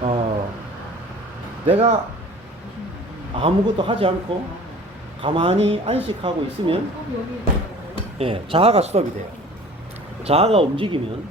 어, 내가 아무것도 하지 않고 가만히 안식하고 있으면 예, 자아가 스톱이 돼요. 자아가 움직이면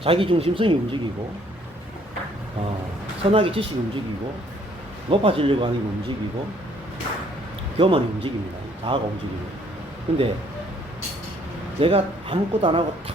자기 중심성이 움직이고 어, 선악의 지식이 움직이고 높아지려고 하는 게 움직이고 교만이 움직입니다. 자아가 움직이고 근데 내가 아무것도 안 하고 탁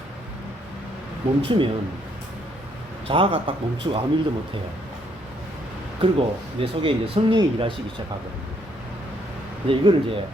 멈추면 자아가 딱 멈추고 아무 일도 못해요. 그리고 내 속에 이제 성령이 일하시기 시작하거든요. 이제 이거는 이제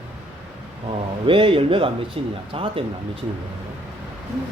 어, 왜 열매가 안 맺히느냐? 자아 때문에 안 맺히는 거예요.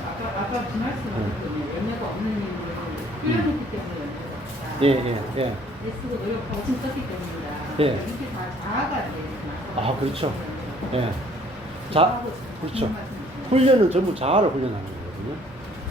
아까 아까 그 말씀하셨더니 연애가 없는 인물을 훈련했기 때문에 연애가 없다. 예, 예, 예. 애쓰고 노력하고 힘썼기 때문이다. 예. 이렇게 다 자아가 되는 아, 그렇죠. 예. 자, 그렇죠. 훈련은 전부 자아를 훈련하는 거거든요.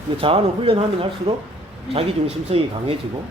근데 자아는 훈련하면 할수록 자기 중심성이 강해지고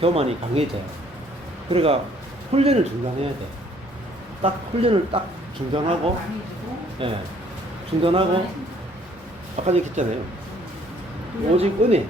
교만이 강해져요. 그러니까 훈련을 중단해야 돼. 딱 훈련을 딱 중단하고, 예, 중단하고 아까 얘기했잖아요. 오직 은혜,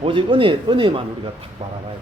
오직 은혜, 은혜만 우리가 딱 바라봐요.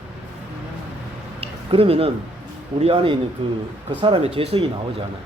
그러면은 우리 안에 있는 그, 그 사람의 죄성이 나오지 않아요.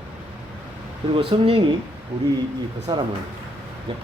그리고 성령이 우리 이 그 사람을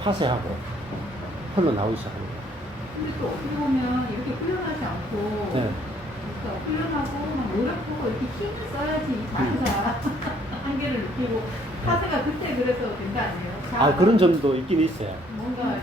파쇄하고 흘러나오기 시작합니다. 근데 또 어떻게 보면 이렇게 훈련하지 않고 네. 그러니까 훈련하고 막 노력하고 이렇게 힘을 써야지 자기가 한계를 느끼고 파세가 그때 그래서 된 거 아니에요? 아, 그런 점도 있긴 있어요. 뭔가.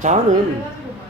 자아는- 그래가지고 막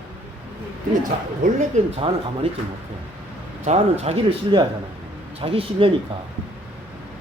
이렇게 근데 자, 원래는 자아는 가만히 있지 못해요. 자아는 자기를 신뢰하잖아요. 자기 신뢰니까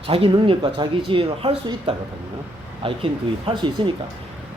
자기 능력과 자기 지혜로 할 수 있다거든요. I can do it. 할수 있으니까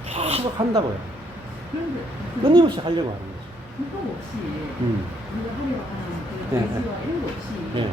계속 한다고요. 그런데 끊임없이 하려고 하는 거죠. 그거 없이 음. 우리가 하려고 하는 그 네, 의지와 이런 거 없이 네.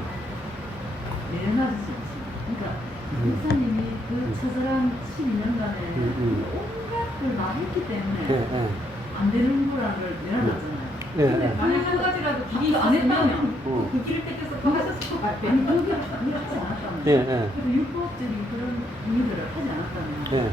내려놔질 수 없어요. 그러니까 음. 목사님이 그 음. 처절한 12년간에 음, 음. 온갖 걸 다 했기 때문에 네, 네. 안 되는 거라는 걸 내려놨잖아요. 네, 근데 네. 만약 한 가지라도 길이 안 했다면 어. 그 길을 뺏겨서 또 하셨을 것 같아요. 아니 그게 그게 하지 않았다면 네, 네. 그래서 율법적인 그런 일들을 하지 않았다면 네.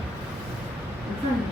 목사님이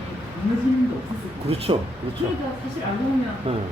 무너지는 게 없었을 거예요. 그렇죠. 그렇죠. 그러니까 사실 알고 보면 네.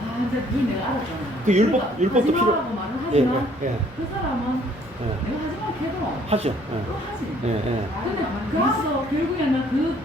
아 이제 그걸 내가 알았잖아. 그 율법- 그러니까 율법도 하지 필요- 말라고 말은 예, 하지만 예, 예. 그 사람은 예. 내가 하지만 해도 하죠. 또 예. 하지. 예, 예. 근데 그래서 결국에는 그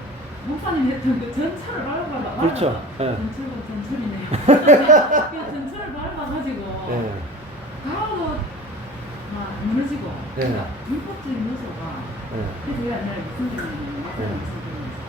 목사님이 했던 그 전철을 밟아봐. 그렇죠. 예. 전철은 전철이네. 그 전철을 밟아가지고 예. 바로 막 무너지고. 예. 그러니까 율법적인 요소가 예. 그게 그게 아니라 무슨 소리냐면 맞아요. 예. 무슨 소리냐면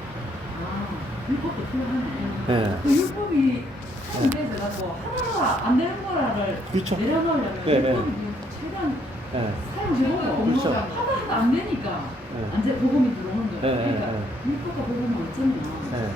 아 율법도 필요하네. 예. 그 율법이 하는데 제가 뭐 하나가 안 되는 거라를 그렇죠. 내려놓으려면 예, 예. 율법이 최대한 예. 사용해보고 그렇죠. 하다 하다 안 되니까 예. 이제 복음이 들어오는 거예요. 예, 예, 그러니까 예. 율법과 복음은 어쩌면 예.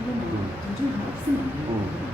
음. 둘중 하나 없으면 안 돼요. 음.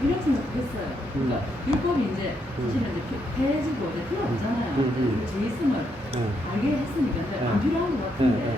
이런 생각했어요. 그러니까 율법이 이제 음. 사실은 이제 피- 폐해지고 이제 필요 없잖아요. 음, 음. 그 죄의성을 예. 알게 했으니까 근데 예. 안 필요한 것 같은데 예,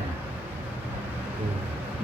예.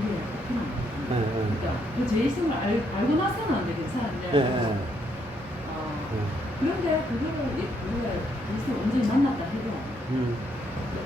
이게 필요한 것 같아요. 예, 예. 그러니까 그 죄의성을 알, 알고 나서는 안 돼, 괜찮은데 예, 예. 어, 예. 그런데 그거를 이- 우리가 예수 완전히 만났다 해도 음.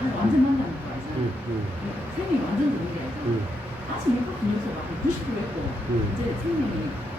아니, 완전 만나는 거 아니잖아요. 음, 음. 생명이 완전 되는 게 음. 아직 율법 요소가 한90% 있고 음. 이제 생명이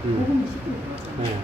음. 복음이 10% 예. 예.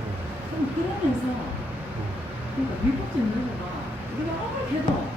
그럼 그러면서 그러니까 율법적인 요소가 우리가 아무리 해도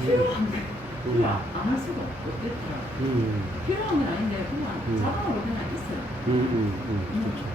필요한데 필요 안할 수가 없겠더라. 음. 필요한 건 아닌데 그냥 음. 자동으로 그냥 있어요. 음, 음, 음. 그렇죠.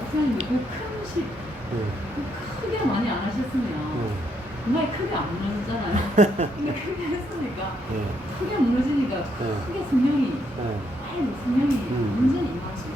목사님이 그큰 식, 예. 예. 그 크게 많이 안 하셨으면 예. 그날 크게 안 무너졌잖아요. 근데 크게 했으니까 예. 크게 무너지니까 네. 크게 성령이 예. 빨리 성령이 음. 완전히 임할 수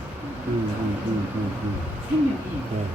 음, 음, 음, 음, 음. 생명이 예.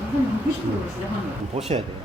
목사님 한 90%로 시작하는 거예요. 보셔야 돼요.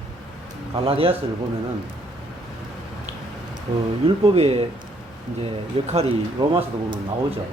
갈라디아스를 보면은 그 율법의 이제 역할이 로마서도 보면 나오죠.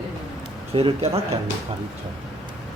죄를 깨닫게 하는 역할이 있죠.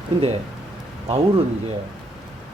근데 바울은 이제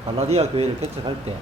갈라디아 교회를 개척할 때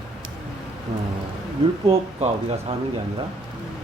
어, 율법과 우리가 사는 게 아니라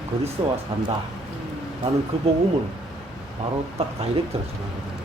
그리스도와 산다. 음. 라는 그 복음을 바로 딱 다이렉트로 전하거든요.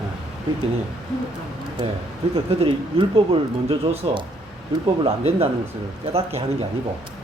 예, 해요. 예, 그러니까 그들이 율법을 먼저 줘서 율법을 안 된다는 것을 깨닫게 하는 게 아니고 그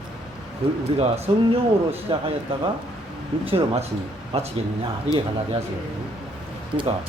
우리가 성령으로 시작하였다가 육체로 마친, 마치겠느냐 이게 갈라디아서거든요. 그러니까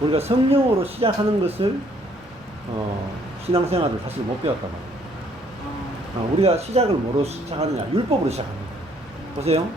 우리가 성령으로 시작하는 것을 어, 신앙생활을 사실 못 배웠단 말이에요. 어, 우리가 시작을 뭐로 시작하느냐? 율법으로 시작합니다. 보세요.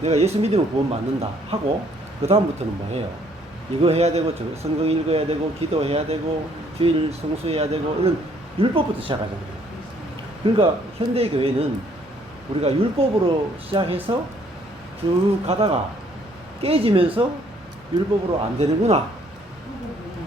내가 예수 믿으면 구원 받는다 하고 그 다음부터는 뭐 해요? 이거 해야 되고 저 성경 읽어야 되고 기도해야 되고 주일 성수해야 되고 이런 율법부터 시작하잖아요. 그러니까 현대 교회는 우리가 율법으로 시작해서 쭉 가다가 깨지면서 율법으로 안 되는구나.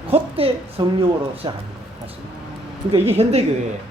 그때 성령으로 시작합니다. 다시. 그러니까 이게 현대 교회의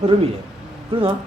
흐름이에요. 그러나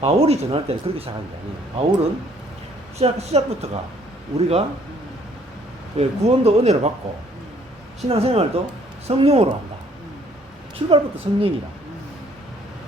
바울이 전할 때는 그렇게 시작한 게 아니에요. 바울은 시작 시작부터가 우리가 예, 구원도 은혜로 받고 신앙생활도 성령으로 한다. 출발부터 성령이다.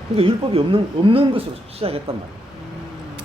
그러니까 율법이 없는 없는 것으로 시작했단 말이에요.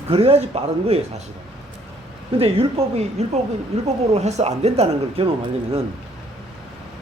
그래야지 빠른 거예요, 사실은. 근데 율법이 율법 율법으로 해서 안 된다는 걸 경험하려면은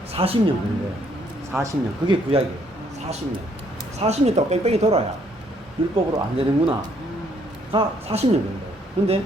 40년 걸린 거예요. 40년. 그게 구약이에요. 40년. 40년 동안 뺑뺑이 돌아야 율법으로 안 되는구나. 가 40년 걸린 거예요. 근데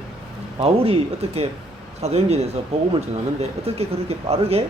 바울이 어떻게 사도행전에서 복음을 전하는데 어떻게 그렇게 빠르게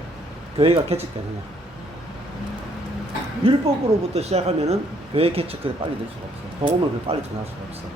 교회가 개척되느냐. 율법으로부터 시작하면은 교회 개척 그렇게 빨리 될 수가 없어. 복음을 그렇게 빨리 전할 수가 없어.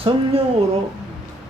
성령으로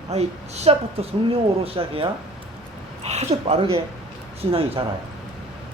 아니 시작부터 성령으로 시작해야 아주 빠르게 신앙이 자라요.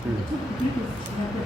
음.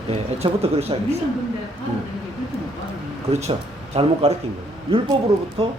네, 애초부터 그렇게 시작했어. 우리는 근데 받아들이는 게 그렇게 못 받아들이는 그렇죠. 잘못 가르친 거예요. 율법으로부터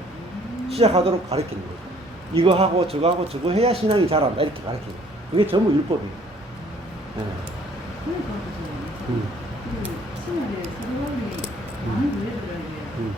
시작하도록 가르치는 거예요. 이거 하고 저거 하고 저거 해야 신앙이 자란다 이렇게 가르치는 거예요. 그게 전부 율법이에요. 네. 음, 그 신학의 사도바울이 많은 교회들에게 음.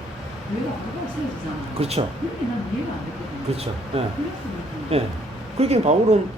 세워지잖아. 그렇죠. 그게 난 이해가 안 됐거든. 그렇죠. 네. 그랬으니까. 예. 그렇게 바울은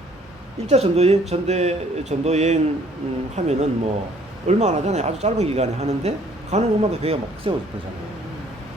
1차 전도 여행, 전대, 전도 여행 음, 하면은 뭐, 얼마 안 하잖아요. 아주 짧은 기간에 하는데, 가는 곳마다 교회가 막 세워지잖아요.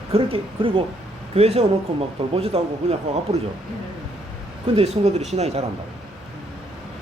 그렇게, 그리고 교회 세워놓고 막 돌보지도 않고 그냥 확 와버리죠. 근데 성도들이 신앙이 잘한다고.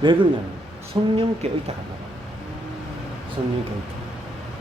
왜 그러냐면, 성령께 의탁한다. 성령께 의탁.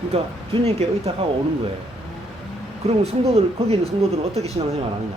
그러니까 주님께 의탁하고 오는 거예요. 그러면 성도들, 거기 있는 성도들은 어떻게 신앙생활 하느냐?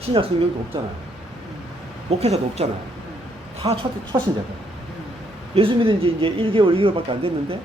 신약 성경도 없잖아요. 목회자도 없잖아요. 다 첫, 첫신자들. 예수 믿은 지 이제 1개월, 2개월밖에 안 됐는데,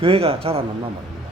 교회가 자라났단 말입니다.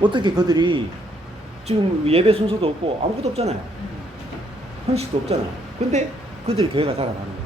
어떻게 그들이 지금 예배 순서도 없고 아무것도 없잖아요. 형식도 없잖아요. 근데 그들이 교회가 자라나는 거예요.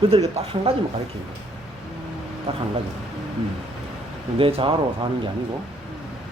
그들에게 딱 한 가지만 가르치는 거예요. 딱 한 가지. 음. 내 자아로 사는 게 아니고,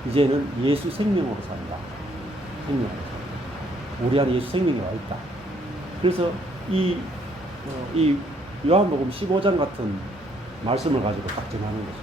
이제는 예수 생명으로 산다. 생명으로 산다. 우리 안에 예수 생명이 와 있다. 그래서 이, 어, 이 요한복음 15장 같은 말씀을 가지고 딱 전하는 거죠.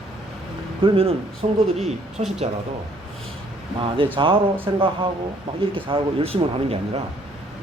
그러면은 성도들이 초신자라도 아, 내 자아로 생각하고 막 이렇게 살고 열심을 하는 게 아니라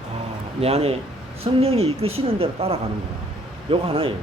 아, 내 안에 성령이 이끄시는 대로 따라가는구나. 요거 하나예요.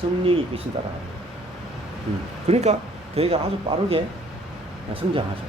성령이 이끄신 따라가는 거. 음. 그러니까 교회가 아주 빠르게 성장하죠.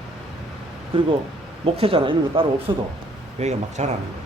그리고 목회자나 이런 거 따로 없어도 교회가 막 자라는 거예요.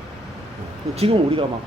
어. 지금 우리가 막,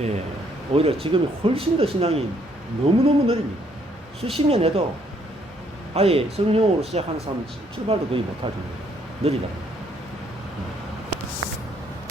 예, 오히려 지금이 훨씬 더 신앙이 너무너무 느립니다. 수십 년 해도 아예 성령으로 시작하는 사람은 출발도 거의 못하죠. 느리다.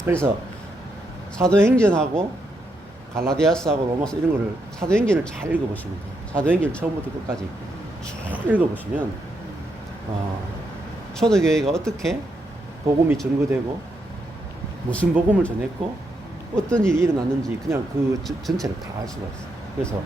그래서 사도행전하고 갈라디아스하고 로마서 이런 거를 사도행전을 잘 읽어보시면 돼요. 사도행전 처음부터 끝까지 쭉 읽어보시면 어, 초대교회가 어떻게 복음이 전거되고 무슨 복음을 전했고 어떤 일이 일어났는지 그냥 그 저- 전체를 다 알 수가 있어요. 그래서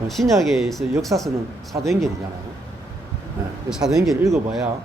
어, 신약에서 역사서는 사도행전이잖아요. 네, 그 사도행전을 읽어봐야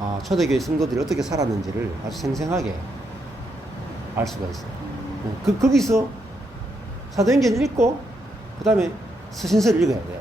아, 초대교회 성도들이 어떻게 살았는지를 아주 생생하게 알 수가 있어요. 네, 그, 거기서 사도행전 읽고 그 다음에 서신서를 읽어야 돼요.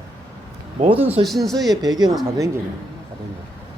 모든 서신서의 배경은 사도행전이에요.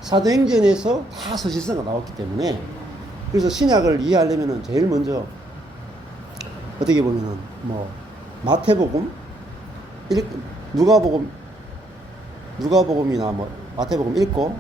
사도행전. 사도행전에서 다 서신서가 나왔기 때문에 그래서 신약을 이해하려면은 제일 먼저 어떻게 보면은 뭐 마태복음, 읽, 누가복음, 누가복음이나 뭐 마태복음 읽고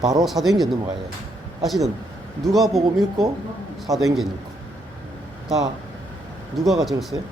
바로 사도행전 넘어가야 돼요. 사실은 누가복음 읽고 사도행전 읽고 다 누가가 적었어요?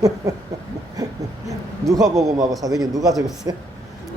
누가복음하고 사도행전 누가 적었어요?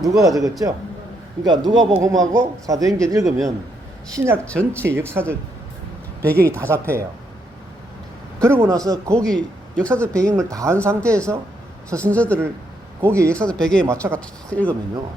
누가가 적었죠? 그러니까 누가복음하고 사도행전 읽으면 신약 전체 역사적 배경이 다 잡혀요. 그러고 나서 거기 역사적 배경을 다 한 상태에서 서신서들을 거기 역사적 배경에 맞춰가 탁 읽으면요.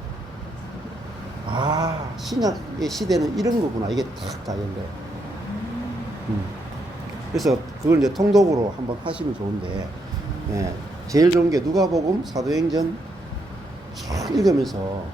아, 신약의 시대는 이런 거구나. 이게 탁 다 연결. 음. 그래서 그걸 이제 통독으로 한번 하시면 좋은데, 예, 제일 좋은 게 누가복음, 사도행전 쭉 읽으면서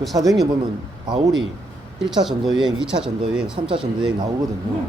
그 사도행전 보면 바울이 1차 전도 여행, 2차 전도 여행, 3차 전도 여행 그걸 나오거든요.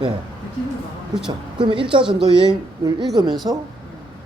예. 집으로 나가면서. 그렇죠. 그러면 1차 전도 여행을 읽으면서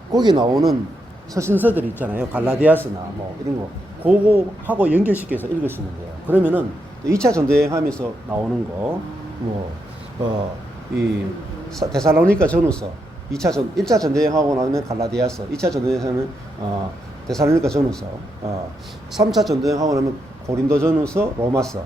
거기 나오는 서신서들 있잖아요. 갈라디아스나 뭐 이런 거. 그거 하고 연결시켜서 읽으시면 돼요. 그러면은 2차 전도 여행 하면서 나오는 거, 뭐, 어, 이 사- 데살로니가 전후서, 2차 전, 1차 전도여행 하고 나면 갈라디아서, 2차 전도여행은 어, 데살로니가 전후서, 어, 3차 전도여행하고 나면 고린도 전후서, 로마서,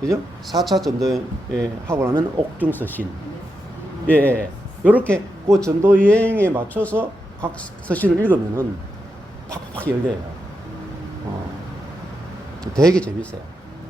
그죠? 4차 전도여행하고 나면 옥중서 신, 예, 예. 요렇게 그 전도 여행에 맞춰서 각 서신을 읽으면은 팍팍팍 열려요. 어. 되게 재밌어요.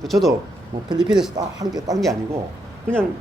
그 저도 뭐 필리핀에서 한게딴게 아니고 그냥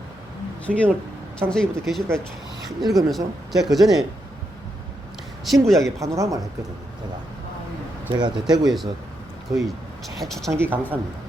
성경을 창세기부터 계시까지 쫙 읽으면서 제가 그 전에 신구약의 파노라마를 했거든요. 제가 아, 예. 제가 대구에서 거의 제일 초창기 강사입니다.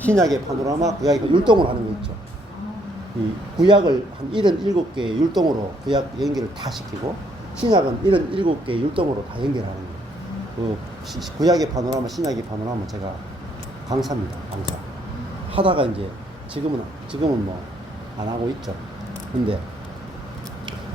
신약의 파노라마, 구약의 율동을 하는 거 있죠. 아, 이 구약을 한 77개 율동으로 구약 연결을 다 시키고 신약은 77개 율동으로 다 연결하는 거예요. 그 구약의 파노라마, 신약의 파노라마 제가 강사입니다. 강사. 하다가 이제 지금은 지금은 뭐 안 하고 있죠. 근데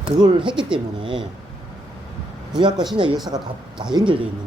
그걸 했기 때문에 구약과 신약 역사가 다, 다 연결되어 있는 거예요. 100,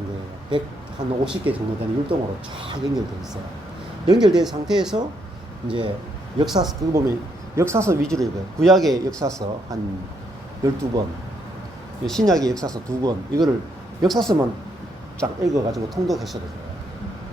한 50개 정도 되는 율동으로 쫙 연결되어 있어요. 연결된 상태에서 이제 역사서, 그거 보면 역사서 위주로 읽어요. 구약의 역사서 한 12권, 신약의 역사서 2권, 이거를 역사서만 쫙 읽어가지고 통독하셔도 돼요.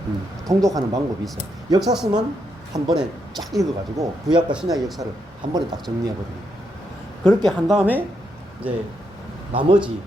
음, 통독하는 방법이 있어요. 역사서만 한 번에 쫙 읽어가지고 구약과 신약의 역사를 한 번에 딱 거예요. 그렇게 한 다음에 이제 나머지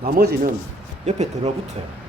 나머지는 옆에 들어붙어요.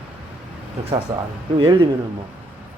역사서 안에. 그리고 예를 들면은 뭐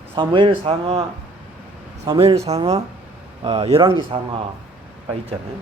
사무엘 상하, 사무엘 상하, 아, 열왕기 상하가 있잖아요.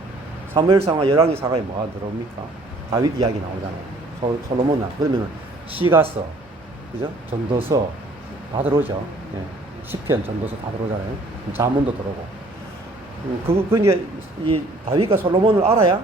사무엘 상하, 열왕기 상하에 뭐가 들어옵니까? 다윗 이야기 나오잖아요. 소, 솔로몬 나. 그러면은 시가서, 그죠? 전도서 다 들어오죠. 예. 시편, 전도서 다 들어오잖아요. 자문도 들어오고. 음, 그거, 그 이제 이 다윗과 솔로몬을 알아야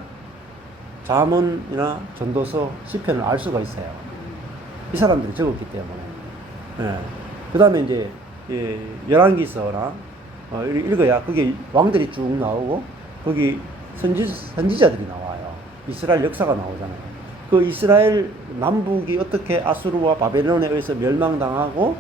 자문이나 전도서, 시편을 알 수가 있어요. 이 사람들이 적었기 때문에. 예. 그 다음에 이제, 예, 열왕기서나, 어, 읽- 읽어야 그게 왕들이 쭉 나오고, 거기 선지, 선지자들이 나와요. 이스라엘 역사가 나오잖아요. 그 이스라엘 남북이 어떻게 아수르와 바벨론에 의해서 멸망당하고,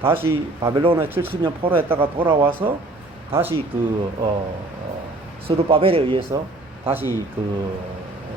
다시 바벨론에 70년 포로했다가 돌아와서, 다시 그, 어, 어, 스루바벨에 의해서 다시 그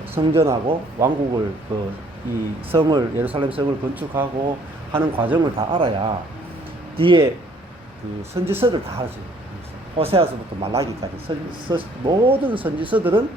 성전하고 왕국을 그 이 성을 예루살렘 성을 건축하고 하는 과정을 다 알아야 뒤에 그 선지서들 다 알지. 호세아서부터 말라기까지 선, 서, 모든 선지서들은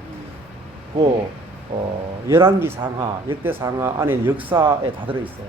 그 어, 열왕기 상하, 역대 상하 안에 역사에 다 들어 있어요.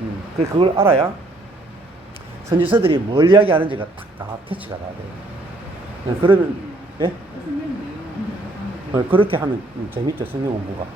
음, 그 그걸 알아야 선지서들이 뭘 이야기하는지가 탁다 터치가 나야 돼요. 네, 그러면 예? 내용 어, 그렇게 하면 음, 재밌죠 성경 공부가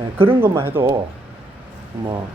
예, 그런 것만 해도 뭐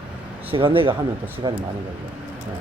시간 내가 하면 또 시간이 많이 걸려 예.